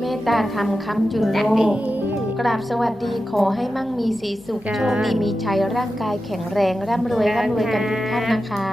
เมตตาธรรมคำจุนโลจักดีกราบสวัสดีขอให้มั่งมีสีสุขจ้าโชคดีมีชัยร่างกายแข็งแรงร่ำรวยจ้าร่ำรวยกันทุกท่านนะคะ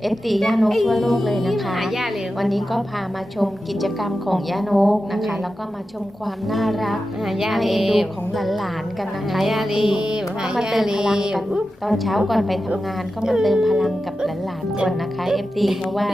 เอฟตีย่านกทั่วโลกเลยนะคะหาย่าเร็ววันนี้ก็พามาชมกิจกรรมของย่านกนะคะ แล้วก็มาชมความน่ารักหาย่าน่าเร็เอ็นดูวของหลานๆกันนะคะหาย่าเร็วหาก็มาย่าเติมเร็พลังกัวนตอนเช้าก่อนไปทำงานก็มาเติมพลังกับหลานๆก่อนนะคะเอฟตีเพราะว่า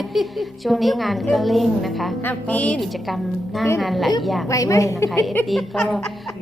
ช่วงนี้งานก็เร่งนะคะอะก็ปีมีนกิจกรรมหน้างานหลายอย่างไหวไหมด้วยนะคะเอฟตีก็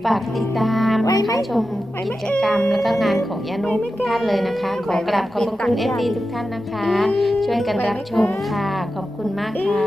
ฝากติดตามไหวนะไหมคะชมไหวไหมกิจกรรมแล้วก็งานของยานุทุกท่านเลยนะคะ ขอกราบขอบพระคุณไหวเอไหมฟตีทุกท่านนะคะช่วยกันรับชมค่ะ ขอบคุณมากค่ะ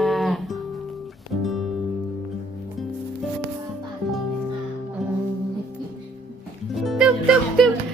ตุ๊บตุ๊บตุ๊บอะตุ๊บ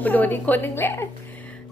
เลยโอ้โหโดนอีกคนหนึ่งแล้ว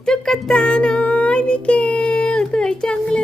ตุ๊กตาน้อยมิเกลสวยจังเล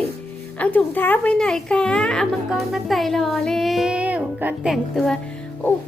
ย เอาถุงเท้าไปไหนคะเอามังกรมาใส่รอเร็วมังกรแต่งตัวโอ้โห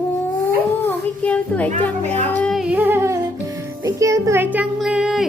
มิเกลสวยจังเลยมิเกลสวยจังเลย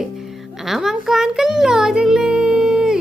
เอามังกรก็หล่อจังเลย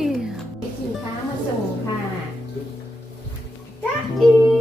สินค้ามาส่งค่ะจ๊ะอี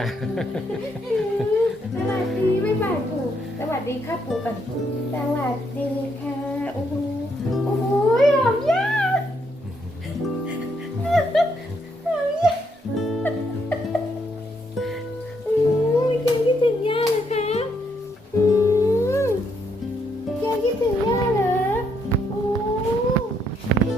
จ้าสวัสดีไม่บ่ายปู่สวัสดีค่ะปู่กันส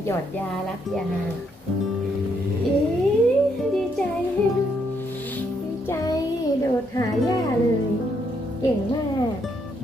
ประโยชน์ยารับยาเอ๊ดีใจ ดีใจ โดดหาย่าเลย เก่งมาก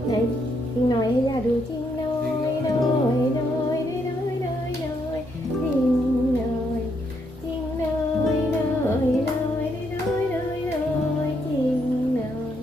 ไหนจิงน้อยให้ย่าดูจริงน้อยน้อยน้อยน้อยน้อยน้อยจริงน้อยจริงน้อยน้อยน้อยน้อยน้อยน้อยจริงน้อย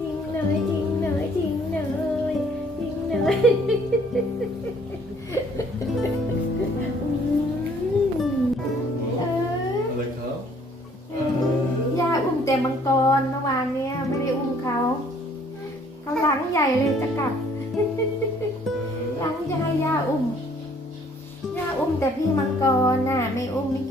จริงน้อยจริงน้อยจริงน้อยจริงน้อย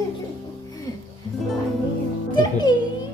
านเนี่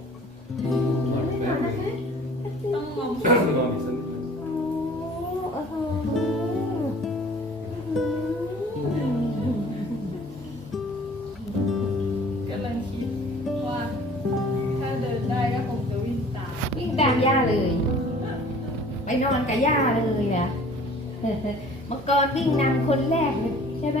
กรวิ่งนำคนแรกเลยใช่ไหม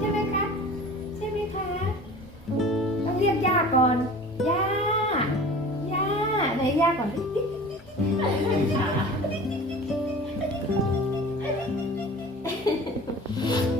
ใช่ไหมคะใช่ไหมคะต้องเรียกย่าก่อนย่าย่าไหนย่าก่อนตุ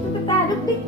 ๊กตาดุ๊กดิ๊ก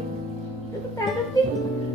ตุ๊กตาดุ๊กดิ๊ก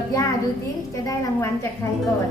กับย่าดูสิจะได้รางวัลจากใครก่อน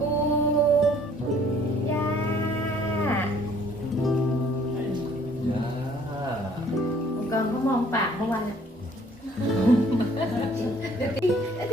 ปูย่าย่าองค์กรเขามองปากเมื่อวันอะ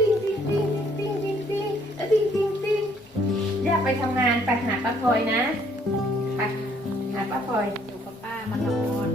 ติ้งติ้งติ้งติ้งติ้งติ้งติ้งติ้งติ้งย่าไปทำงานไปหาป้าพลอยนะไปหาป้าพลอยอยู่กับป้ามานอน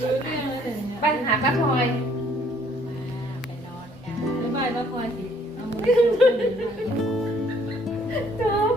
รู้เรื่องแล้วเดี๋ยวนี้ไปหาป้าพลอย จบมอชูขึ้นไปทุบ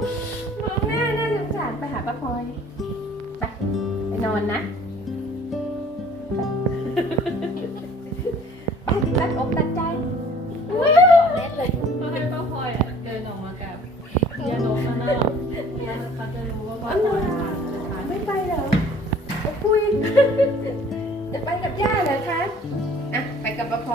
มองหน้าน่าสงสารไปหาป้าพลอย ไป ไปนอนนะ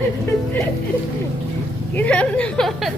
Kinam naman.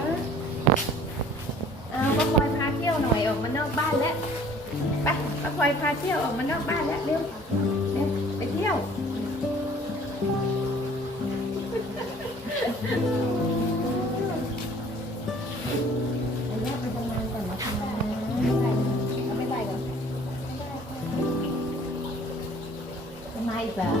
จะมา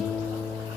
อีกเหรอ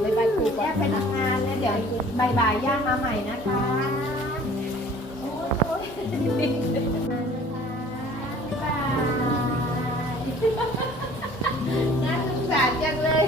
ไปไปครูย่าไปทำงานนะเดี๋ยวบ่ายบ่ายๆย่ามาใหม่นะคะโอ้ยโอ้ยมานะคะบ๊ายบายน่าสงสารจังเลย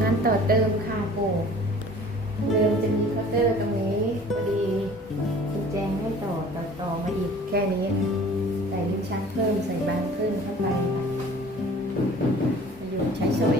งานต่อเติมค่ะปู่เดิมจะมีเคาน์เตอร์ตรงนี้พอดีคุณแจงให้ต่อต่อต่อมาอีกแค่นี้ ใส่ลิ้นเพิ่มใส่บานเพิ่มเข้าไปค่ะประโยชน์ใช้สอย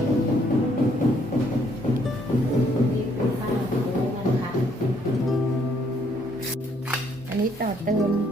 นี่เป็นฝ้าโค้งนะคะอันนี้ต่อเติม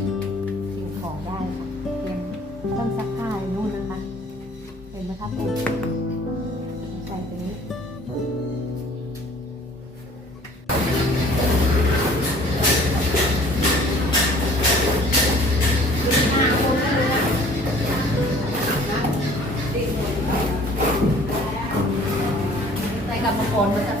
คน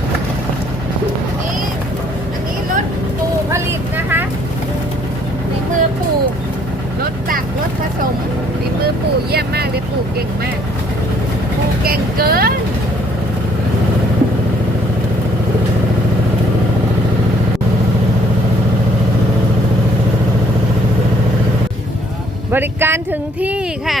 บริการถึงที่ค่ะ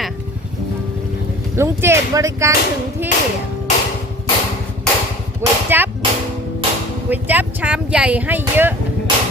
ลุงเจดบริการถึงที่ก๋วยจับก๋วยจับชามใหญ่ให้เยอะ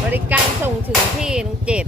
บริการส่งถึงที่ลุงเจด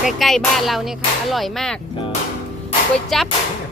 ใกล้ๆบ้านเราเนี่ยค่ะ อร่อยมากก๋วยจับ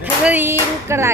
ทะลีนไกล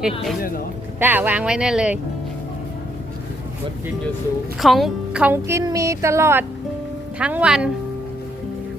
เนี่ยเนาะจ้าวางไว้นั่นเลยรถกินอยู่สูงของของกินมีตลอดทั้งวัน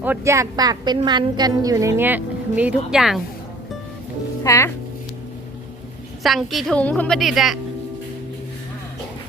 อดอยากปากเป็นมันกันอยู่ในเนี้ย มีทุกอย่างคะสั่งกี่ถุงคุณประดิษฐ์อะ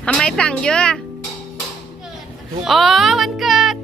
ทำไมสั่งเยอะอะอ๋อวันเกิด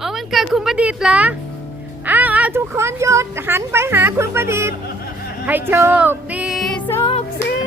อ๋อวันเกิดคุณประดิษฐ์เหรออ้าวอ้าวทุกคนหยุดหันไปหาคุณประดิษฐ์ให้โชคดีสุขสี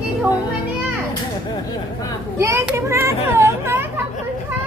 กี่ถุงเลยเนี่ยยี่สิบห้าถุงเลยขอบคุณค่ะ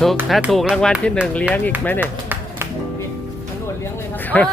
ถูกถ้าถูกรางวัลที่หนึ่งเลี้ยงอีกไหมเนี่ย โอ้ย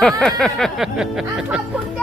อะขอบคุณเจ้า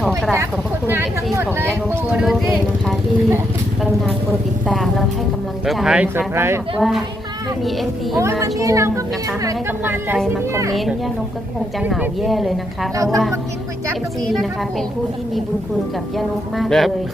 ขอกราบขอบพระคุณเอฟซีของยานงทั่วโลกเลยนะคะ ที่กรุณากดติดตามและให้กำลังใจเซอร์ไพรส์นะเซอคะร์ไพรถ้าส์หากว่าไม่มีเอฟซีมาชมนะคะมาให้กำลังใจมาคอมเมนต์ย่านงก็คงจะเหงาแย่เลยนะคะ เพราะว่าเอฟซีนะคะ เป็นผู้ที่มีบุญคุณกับย่านงมากเลย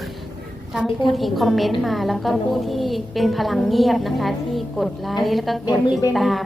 ทั้งผู้ที่คอมเมนต์มาแล้วก็ผู้ที่เป็นพลังเงียบนะคะ ที่กดไลค์แล้วก็กดติดตาม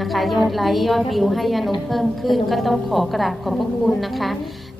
นะคะ ยอดไลค์ยอดวิวให้ยานงเพิ่มขึ้น ก็ต้องขอกราบขอบพระคุณนะคะ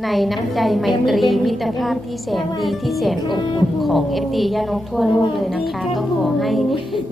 ในน้ำใจไมตรีมิตรภาพที่แสนดีที่แสนอบอุ่นของเอฟตียานงทั่วโลกเลยนะคะ ก็ขอให้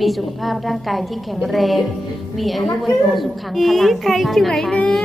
มีสุขภาพร่างกายที่แข็งแรง มีอายุวันโนสุขขังพลังทุกท่านนะคะมี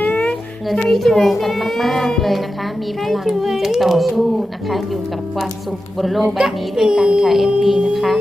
เงินมีทองกันมาก ๆ เลยนะคะ มีพลังที่จะต่อสู้นะคะ อยู่กับความสุขบนโลกใบนี้ด้วยกันค่ะเอฟตีนะคะ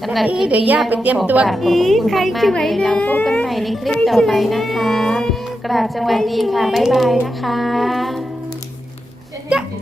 สำหรับคลิปนี้ย่าไปเตรียมตัวขอบคุณมากๆเลยเราพบกันใหม่ในคลิปต่อไปนะคะ กราบสวัสดีค่ะ บ๊ายบายนะคะ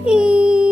อี